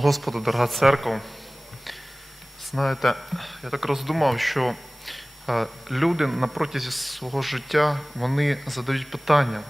Господу, дорога церква. Знаєте, я так роздумав, що е, люди на протязі свого життя вони задають питання.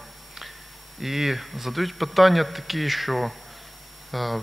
І задають питання такі, що е,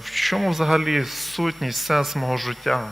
в чому взагалі сутність, сенс мого життя?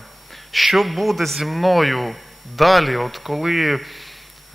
Що буде зі мною далі, от коли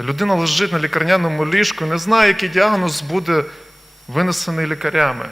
людина лежить на лікарняному ліжку, і не знає, який діагноз буде винесений лікарями?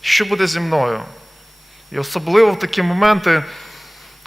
Що буде зі мною? І особливо в такі моменти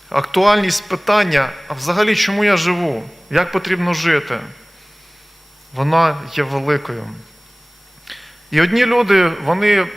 актуальність питання, а взагалі чому я живу? Як потрібно жити? Вона є великою. І одні люди, вони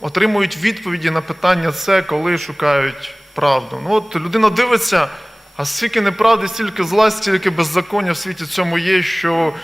отримують відповіді на питання це, коли шукають правду. Ну от людина дивиться, а стільки неправди, стільки зла, стільки беззаконня в світі цьому є, що.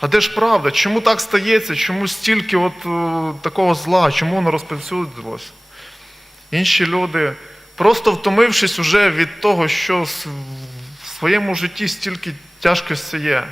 А де ж правда? Чому так стається? Чому стільки от, е, такого зла? Чому воно розповсюдилось? Інші люди, просто втомившись уже від того, що в своєму житті стільки тяжкості є,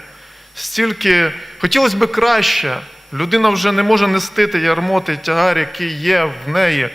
стільки хотілося б краще. Людина вже не може нести те ярмо, той тягар, який є в неї.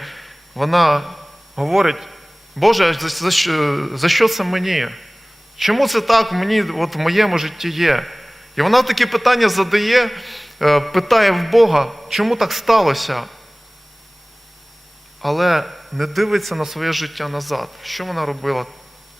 Вона говорить, Боже, за, за, що- за що це мені? Чому це так мені, от в моєму житті є? І вона такі питання задає, е, питає в Бога, чому так сталося? Але не дивиться на своє життя назад. Що вона робила?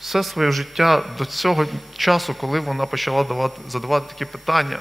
Все своє життя до цього часу, коли вона почала давати, задавати такі питання.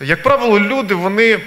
Як правило, люди вони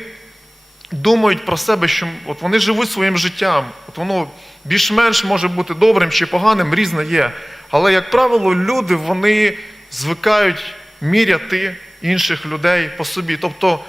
думають про себе, що от вони живуть своїм життям. От воно більш-менш може бути добрим чи поганим, різне є. Але, як правило, люди вони звикають міряти інших людей по собі. Тобто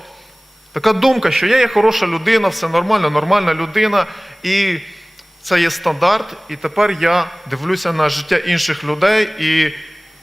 Така думка, що я є хороша людина, все нормально, нормальна людина, і це є стандарт. І тепер я дивлюся на життя інших людей, і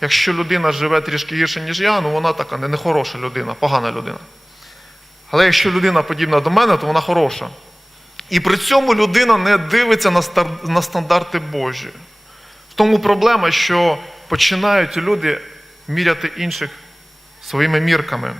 якщо людина живе трішки гірше, ніж я, ну вона така не, хороша людина, погана людина. Але якщо людина подібна до мене, то вона хороша. І при цьому людина не дивиться на, на стандарти Божі. В тому проблема, що починають люди міряти інших своїми мірками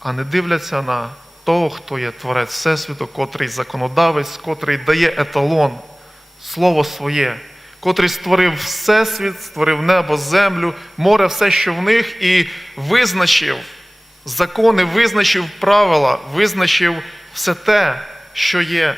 а не дивляться на того, хто є творець Всесвіту, котрий законодавець, котрий дає еталон, слово своє, котрий створив Всесвіт, створив небо, землю, море, все, що в них, і визначив закони, визначив правила, визначив все те, що є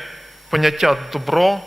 поняття добро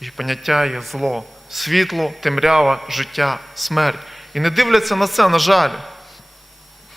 і поняття є зло, світло, темрява, життя, смерть. І не дивляться на це, на жаль.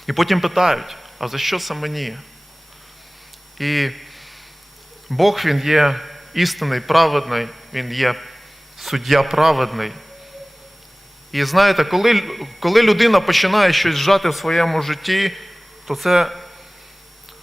І потім питають, а за що це мені? І Бог Він є істинний, праведний, Він є суддя праведний. І знаєте, коли, коли людина починає щось жати в своєму житті, то це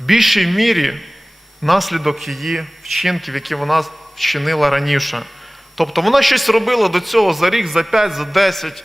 в більшій мірі наслідок її вчинків, які вона вчинила раніше. Тобто вона щось робила до цього за рік, за п'ять, за десять.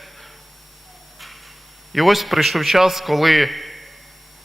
І ось прийшов час, коли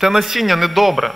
те насіння недобре.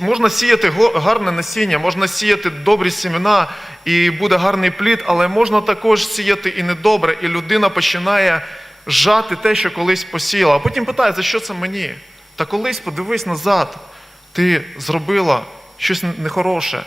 Можна сіяти гарне насіння, можна сіяти добрі сімена і буде гарний плід, але можна також сіяти і недобре, і людина починає жати те, що колись посіяла. А потім питає, за що це мені? Та колись подивись назад, ти зробила щось нехороше,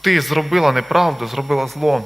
ти зробила неправду, зробила зло.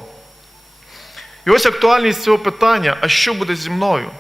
І ось актуальність цього питання: а що буде зі мною?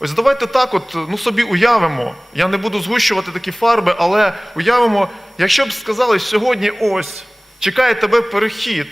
Ось давайте так, от ну собі уявимо. Я не буду згущувати такі фарби, але уявимо, якщо б сказали сьогодні ось чекає тебе перехід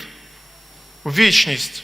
у вічність,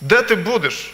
де ти будеш?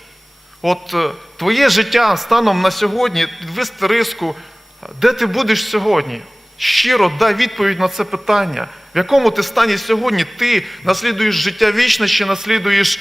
От е, твоє життя станом на сьогодні, підвести риску, де ти будеш сьогодні? Щиро дай відповідь на це питання. В якому ти стані сьогодні? Ти наслідуєш життя вічне чи наслідуєш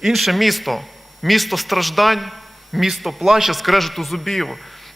інше місто, місто страждань, місто плача, скрежету зубів.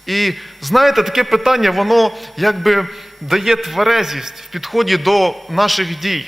І знаєте, таке питання, воно якби дає тверезість в підході до наших дій.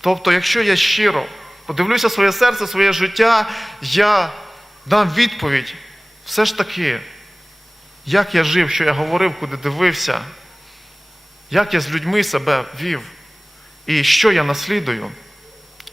Тобто, якщо я щиро подивлюся своє серце, своє життя, я дам відповідь, все ж таки, як я жив, що я говорив, куди дивився, як я з людьми себе вів, і що я наслідую.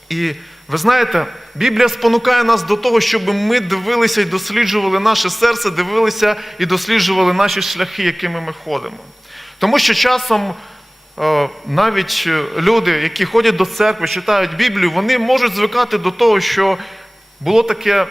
І ви знаєте, Біблія спонукає нас до того, щоб ми дивилися і досліджували наше серце, дивилися і досліджували наші шляхи, якими ми ходимо. Тому що часом е, навіть е, люди, які ходять до церкви, читають Біблію, вони можуть звикати до того, що було таке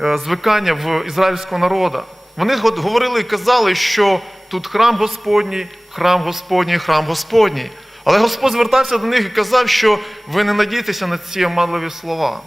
е, звикання в ізраїльського народу. Вони го- говорили і казали, що тут храм Господній, храм Господній, храм Господній. Але Господь звертався до них і казав, що ви не надійтеся на ці оманливі слова.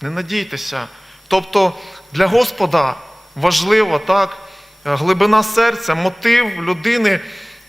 Не надійтеся. Тобто для Господа важливо так, глибина серця, мотив людини,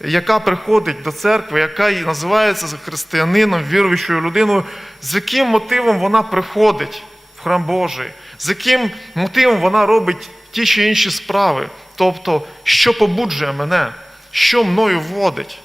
яка приходить до церкви, яка називається християнином, віруючою людиною, з яким мотивом вона приходить в храм Божий, з яким мотивом вона робить ті чи інші справи. Тобто, що побуджує мене, що мною водить.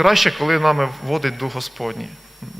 Краще, коли нами водить Дух Господній.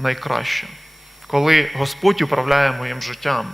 Найкраще. Коли Господь управляє моїм життям.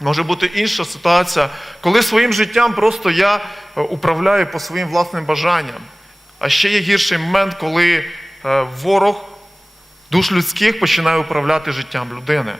Може бути інша ситуація, коли своїм життям просто я е, управляю по своїм власним бажанням. А ще є гірший момент, коли е, ворог душ людських починає управляти життям людини.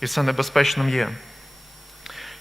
І це небезпечним є.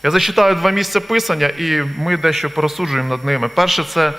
Я зачитаю два місця писання, і ми дещо порозсуджуємо над ними. Перше це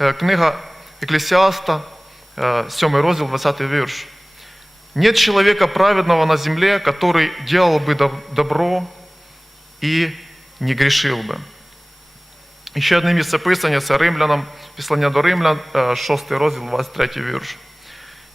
е, книга Еклесіаста, 7 розділ, 20 вірш. Нет человека праведного на земле, который делал бы доб- добро і не грішив би. І ще одне місце писання це римлянам, післання до римлян, 6 розділ, 23 вірш.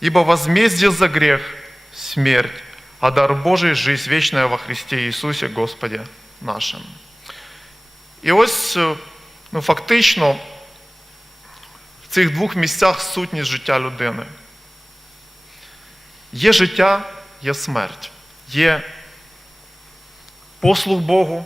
Ибо возмездие за грех – смерть, а дар Божий – жизнь вечная во Христе Ісусі Господі нашим. І ось е, ну, фактично в цих двох місцях сутність життя людини. Є життя, є смерть, є послуг Богу,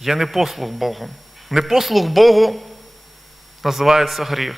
є непослуг Богу. Непослуг Богу називається гріх.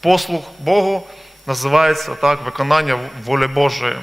Послуг Богу називається так, виконання волі Божої.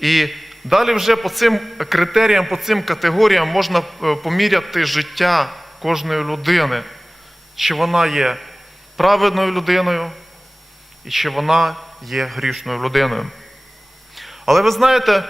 І далі вже по цим критеріям, по цим категоріям можна е, поміряти життя кожної людини, чи вона є праведною людиною, і чи вона є грішною людиною. Але ви знаєте,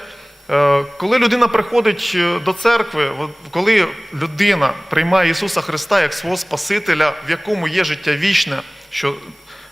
е, коли людина приходить е, до церкви, коли людина приймає Ісуса Христа як свого Спасителя, в якому є життя вічне, що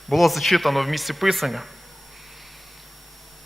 було зачитано в місці Писання,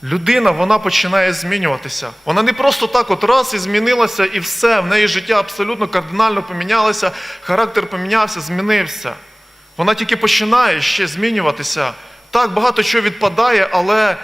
людина вона починає змінюватися. Вона не просто так от раз і змінилася, і все, в неї життя абсолютно кардинально помінялося, характер помінявся, змінився. Вона тільки починає ще змінюватися. Так, багато чого відпадає, але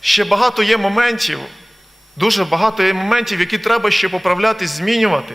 ще багато є моментів, дуже багато є моментів, які треба ще поправляти, змінювати.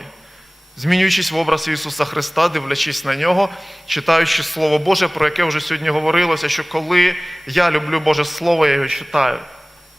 Змінюючись в образ Ісуса Христа, дивлячись на нього, читаючи Слово Боже, про яке вже сьогодні говорилося, що коли я люблю Боже Слово, я його читаю.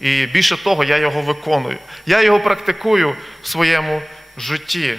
І більше того, я його виконую. Я його практикую в своєму житті.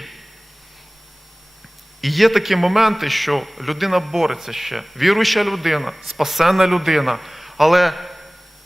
І є такі моменти, що людина бореться ще, віруюча людина, спасенна людина, але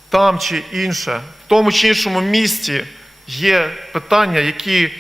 там чи інше, в тому чи іншому місці є питання, які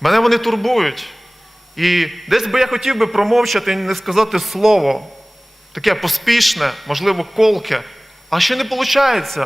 мене вони турбують. І десь би я хотів би промовчати і не сказати слово, таке поспішне, можливо, колке, а ще не виходить.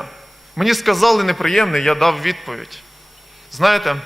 Мені сказали неприємне, я дав відповідь. Знаєте,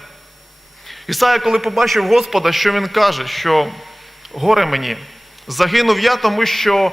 Ісая, коли побачив Господа, що він каже, що горе мені, загинув я, тому що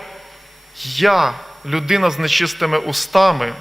я людина з нечистими устами,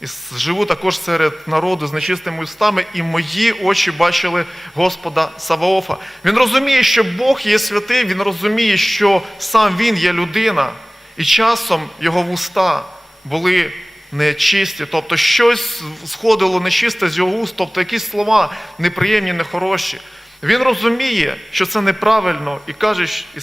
і живу також серед народу з нечистими устами, і мої очі бачили Господа Саваофа. Він розуміє, що Бог є святий, він розуміє, що сам Він є людина, і часом його вуста були нечисті, тобто щось сходило нечисте з його уст, тобто якісь слова неприємні, нехороші. Він розуміє, що це неправильно, і каже, і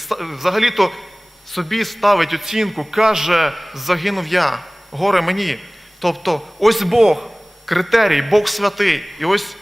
взагалі-то собі ставить оцінку, каже, загинув я, горе мені. Тобто, ось Бог, критерій, Бог святий. І ось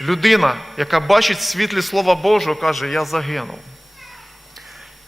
людина, яка бачить світлі Слова Божого, каже, я загинув.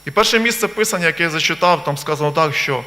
І перше місце писання, яке я зачитав, там сказано так, що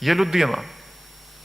є людина.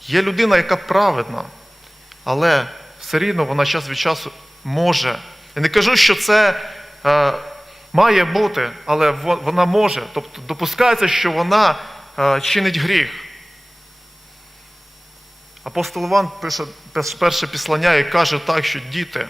Є людина, яка праведна, але все рівно вона час від часу може. Я не кажу, що це е, має бути, але вона може. Тобто допускається, що вона е, чинить гріх. Апостол Іван пише перше післання і каже так, що діти,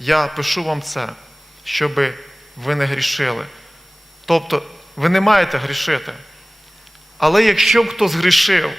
я пишу вам це, щоб ви не грішили. Тобто, ви не маєте грішити. Але якщо хто згрішив,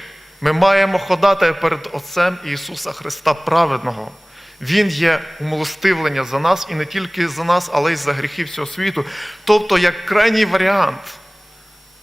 Ми маємо ходати перед Отцем Ісуса Христа праведного. Він є умилостивлення за нас і не тільки за нас, але й за гріхи всього світу. Тобто, як крайній варіант,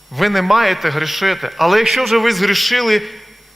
ви не маєте грішити. Але якщо вже ви згрішили,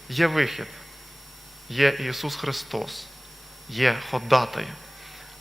є вихід. Є Ісус Христос, є ходатай.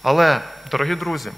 Але, дорогі друзі,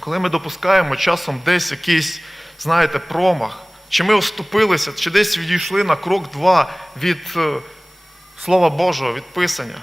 коли ми допускаємо часом десь якийсь, знаєте, промах, чи ми оступилися, чи десь відійшли на крок-два від е, Слова Божого, від Писання,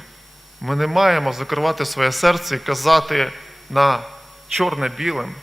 ми не маємо закривати своє серце і казати на чорне білим.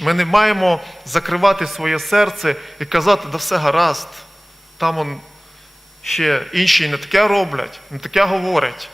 Ми не маємо закривати своє серце і казати, да все гаразд, там он ще інші не таке роблять, не таке говорять.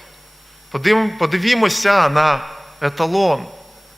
Подивімося на еталон,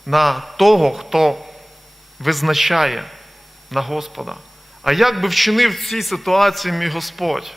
на того, хто визначає на Господа. А як би вчинив в цій ситуації мій Господь?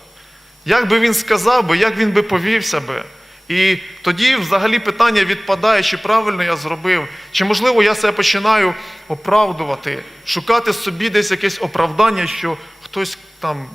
Як би він сказав би, як він би повівся би? І тоді взагалі питання відпадає, чи правильно я зробив, чи можливо я себе починаю оправдувати, шукати собі десь якесь оправдання, що хтось там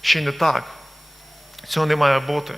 ще не так. Цього не має бути.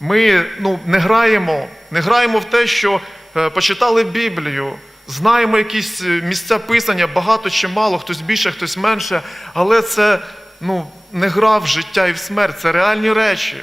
Ми ну, не граємо, не граємо в те, що е, почитали Біблію, знаємо якісь е, місця писання, багато чи мало, хтось більше, хтось менше, але це ну, не гра в життя і в смерть, це реальні речі.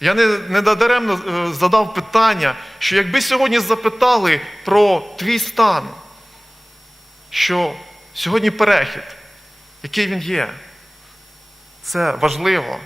Я не, не надаремно е, задав питання, що якби сьогодні запитали про твій стан, що сьогодні перехід, який він є, це важливо.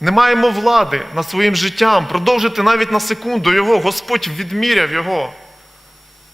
Не маємо влади над своїм життям, продовжити навіть на секунду його. Господь відміряв його.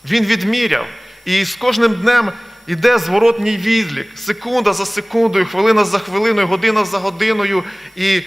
Він відміряв. І з кожним днем іде зворотній відлік. Секунда за секундою, хвилина за хвилиною, година за годиною. І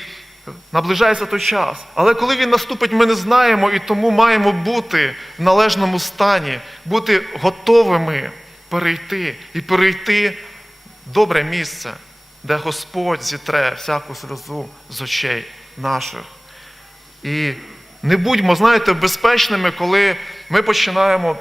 наближається той час. Але коли він наступить, ми не знаємо, і тому маємо бути в належному стані, бути готовими перейти і перейти в добре місце, де Господь зітре всяку сльозу з очей наших. І не будьмо, знаєте, безпечними, коли ми починаємо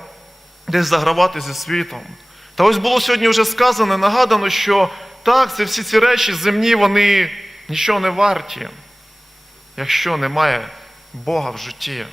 десь загравати зі світом. Та ось було сьогодні вже сказано, нагадано, що так, це всі ці речі земні, вони нічого не варті, якщо немає Бога в житті.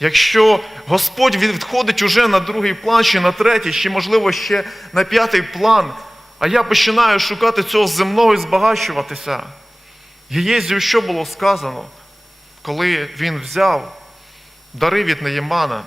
Якщо Господь відходить уже на другий план, чи на третій, чи, можливо, ще на п'ятий план, а я починаю шукати цього земного і збагачуватися. Єєзію що було сказано, коли він взяв дари від Неємана,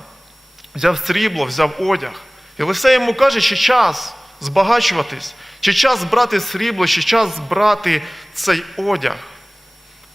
взяв срібло, взяв одяг. І Лисе йому каже, чи час збагачуватись, чи час брати срібло, чи час брати цей одяг.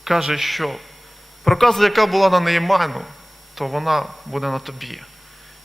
Каже, що проказа, яка була на Неєману, то вона буде на тобі.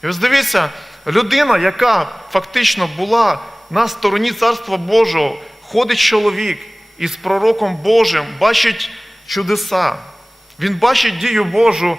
І ось дивіться, людина, яка фактично була на стороні Царства Божого, ходить чоловік із пророком Божим, бачить чудеса. Він бачить дію Божу,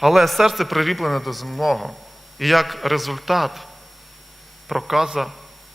але серце приліплене до земного. І як результат проказа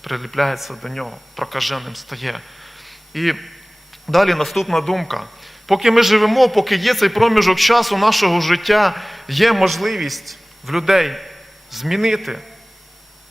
приліпляється до нього, прокаженим стає. І далі наступна думка. Поки ми живемо, поки є цей проміжок часу нашого життя, є можливість в людей змінити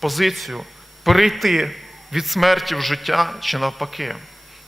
позицію, перейти від смерті в життя чи навпаки.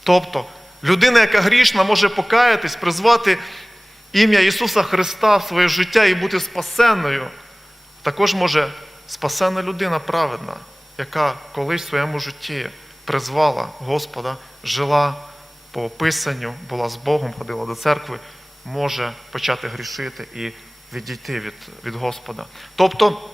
Тобто, людина, яка грішна, може покаятись, призвати ім'я Ісуса Христа в своє життя і бути спасенною. Також може спасена людина праведна, яка колись в своєму житті призвала Господа, жила по описанню, була з Богом, ходила до церкви, може почати грішити і відійти від, від Господа. Тобто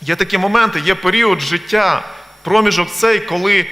є такі моменти, є період життя, проміжок цей, коли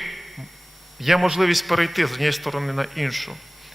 є можливість перейти з однієї сторони на іншу.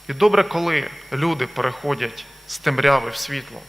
І добре, коли люди переходять з темряви в світло,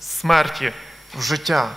з смерті в життя.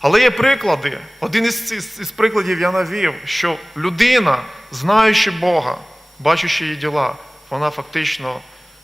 Але є приклади. Один із, із, із прикладів я навів, що людина, знаючи Бога, бачучи її діла, вона фактично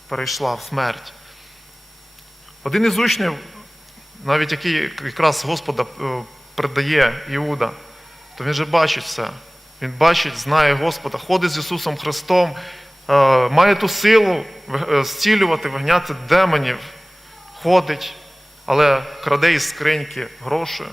перейшла в смерть. Один із учнів, навіть який якраз Господа е, придає Іуда, то він же бачить все. Він бачить, знає Господа, ходить з Ісусом Христом, е, має ту силу е, зцілювати, вигняти демонів, ходить, але краде із скриньки гроші.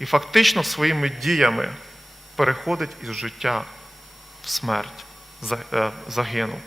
І фактично своїми діями переходить із життя в смерть, загинув.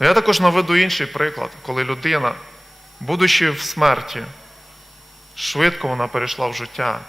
Ну, Я також наведу інший приклад, коли людина, будучи в смерті, швидко вона перейшла в життя.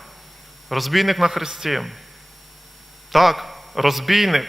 Розбійник на хресті. Так, розбійник.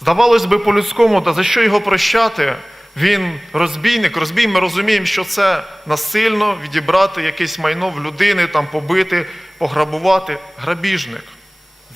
Здавалось би, по-людському, та за що його прощати? Він розбійник, розбій, ми розуміємо, що це насильно відібрати якесь майно в людини, там побити, пограбувати. Грабіжник.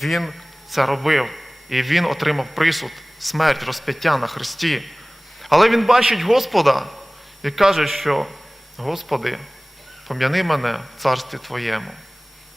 Він це робив. І він отримав присуд, смерть, розп'яття на хресті. Але він бачить Господа і каже, що Господи, пом'яни мене в царстві Твоєму.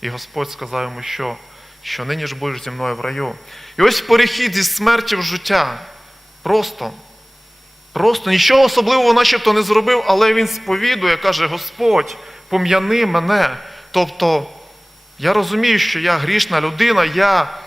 І Господь сказав йому, що, що нині ж будеш зі мною в раю. І ось перехід зі смерті в життя. Просто, просто нічого особливого начебто не зробив, але він сповідує, каже, Господь, пом'яни мене. Тобто, я розумію, що я грішна людина, я,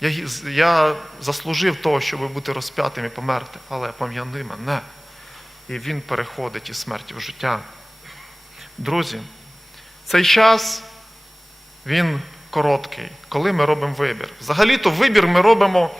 я, я заслужив того, щоб бути розп'ятим і померти, але пом'яни мене. І він переходить із смерті в життя. Друзі, цей час він короткий, коли ми робимо вибір. Взагалі-то вибір ми робимо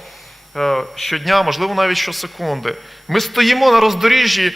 е, щодня, можливо, навіть щосекунди. Ми стоїмо на роздоріжжі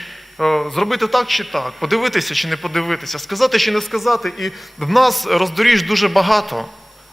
е, зробити так чи так, подивитися чи не подивитися, сказати чи не сказати. І в нас роздоріж дуже багато.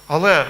Але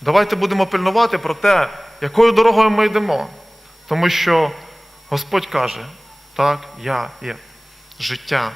давайте будемо пильнувати про те, якою дорогою ми йдемо. Тому що Господь каже, так, я є життя.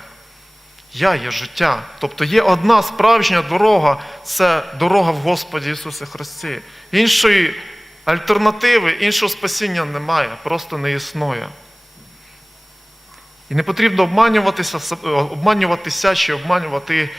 Я є життя. Тобто є одна справжня дорога це дорога в Господі Ісусі Христі. Іншої альтернативи, іншого спасіння немає, просто не існує. І не потрібно обманюватися, обманюватися чи обманювати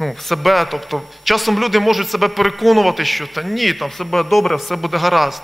ну, себе. Тобто, часом люди можуть себе переконувати, що та ні, там все буде добре, все буде гаразд.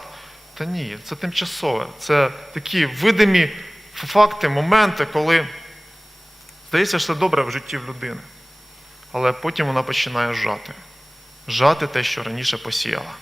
Та ні, це тимчасове. Це такі видимі факти, моменти, коли здається, все добре в житті в людини. Але потім вона починає жати. Жати те, що раніше посіяла.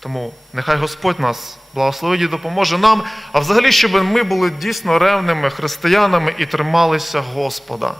Тому нехай Господь нас благословить і допоможе нам, а взагалі, щоб ми були дійсно ревними християнами і трималися Господа,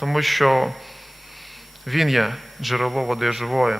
тому що Він є джерело води живої.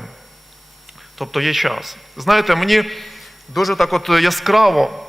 Тобто є час. Знаєте, мені дуже так от яскраво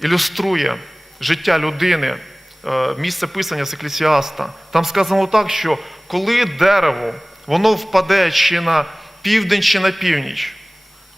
ілюструє життя людини, е, місце писання з Еклесіаста. Там сказано так, що коли дерево, воно впаде чи на південь, чи на північ,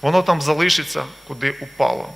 воно там залишиться, куди упало.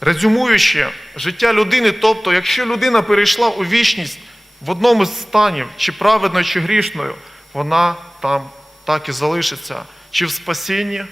Резюмуючи життя людини, тобто, якщо людина перейшла у вічність в одному з станів, чи праведною, чи грішною, вона там так і залишиться, чи в спасінні,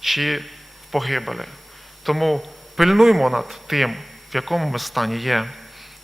чи в погибелі. Тому пильнуймо над тим, в якому ми стані є.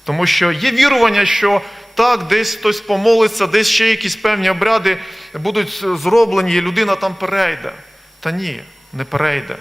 Тому що є вірування, що так, десь хтось помолиться, десь ще якісь певні обряди будуть зроблені, і людина там перейде. Та ні, не перейде.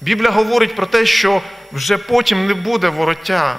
Біблія говорить про те, що вже потім не буде вороття.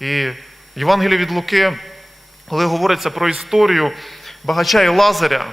І в Євангелії від Луки, коли говориться про історію багача і Лазаря,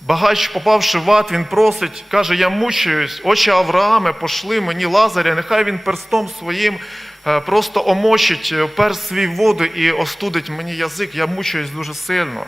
багач, попавши в ад, він просить, каже, я мучаюсь, очі Аврааме, пошли мені Лазаря, нехай він перстом своїм е, просто омочить е, перст свій воду і остудить мені язик, я мучаюсь дуже сильно.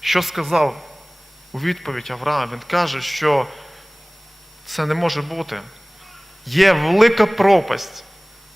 Що сказав у відповідь Авраам? Він каже, що це не може бути. Є велика пропасть.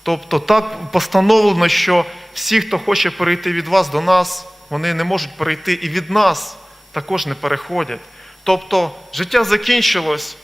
Тобто так постановлено, що всі, хто хоче перейти від вас до нас, вони не можуть перейти і від нас також не переходять. Тобто життя закінчилось,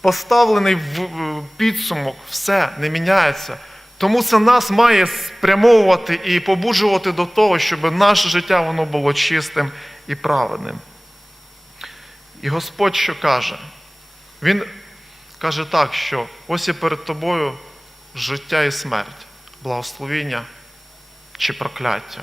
поставлений в підсумок, все не міняється. Тому це нас має спрямовувати і побуджувати до того, щоб наше життя воно було чистим і праведним. І Господь що каже? Він каже так, що ось є перед тобою життя і смерть, благословіння чи прокляття.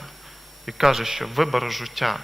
І каже, що вибери життя.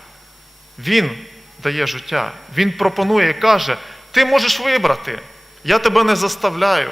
Він дає життя. Він пропонує і каже, ти можеш вибрати, я тебе не заставляю.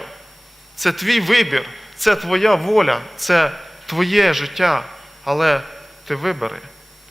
Це твій вибір, це твоя воля, це твоє життя. Але ти вибери.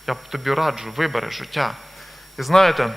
Я тобі раджу, вибери життя. І знаєте,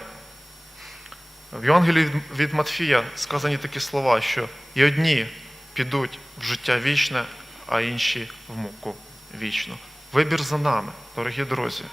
в Євангелії від Матфія сказані такі слова, що і одні підуть в життя вічне, а інші в муку вічну. Вибір за нами, дорогі друзі.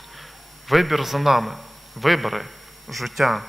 Вибір за нами. Вибери життя.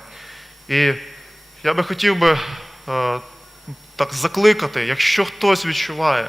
І я би хотів би е, так закликати, якщо хтось відчуває,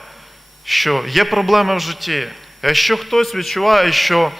що є проблеми в житті, Якщо хтось відчуває, що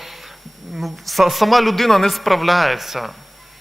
ну, сама людина не справляється,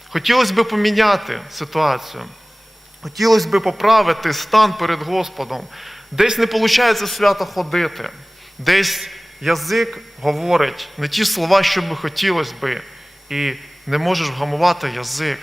хотілося б поміняти ситуацію, хотілося б поправити стан перед Господом, десь не виходить свято ходити, десь язик говорить не ті слова, що би хотілося би, і не можеш вгамувати язик.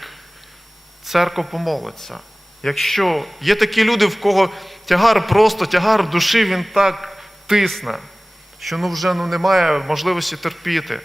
Церква помолиться. Якщо є такі люди, в кого тягар просто, тягар душі, він так тисне, що ну вже ну, немає можливості терпіти.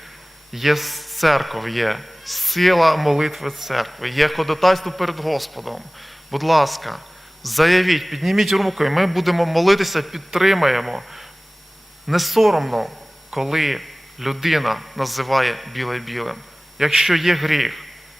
Є церква, є сила молитви церкви, є ходатайство перед Господом. Будь ласка, заявіть, підніміть руку, і ми будемо молитися, підтримаємо. Не соромно, коли людина називає біле білим. Якщо є гріх,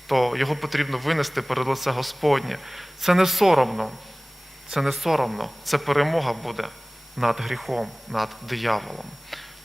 то його потрібно винести перед лице Господнє. Це не соромно. Це не соромно. Це перемога буде над гріхом, над дияволом.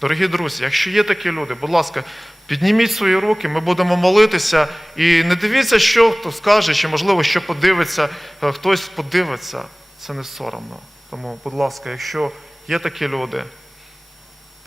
Дорогі друзі, якщо є такі люди, будь ласка, підніміть свої руки, ми будемо молитися. І не дивіться, що хто скаже, чи можливо, що подивиться, е, хтось подивиться. Це не соромно. Тому, будь ласка, якщо є такі люди,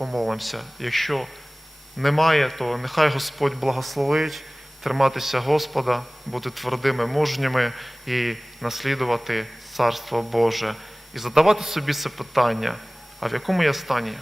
помолимося. Якщо немає, то нехай Господь благословить триматися Господа, бути твердими, мужніми і наслідувати Царство Боже. І задавати собі це питання, а в якому я стані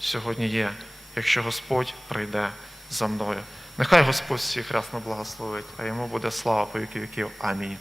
сьогодні є, якщо Господь прийде за мною. Нехай Господь всіх рясно благословить, а йому буде слава по віки віків. Амінь.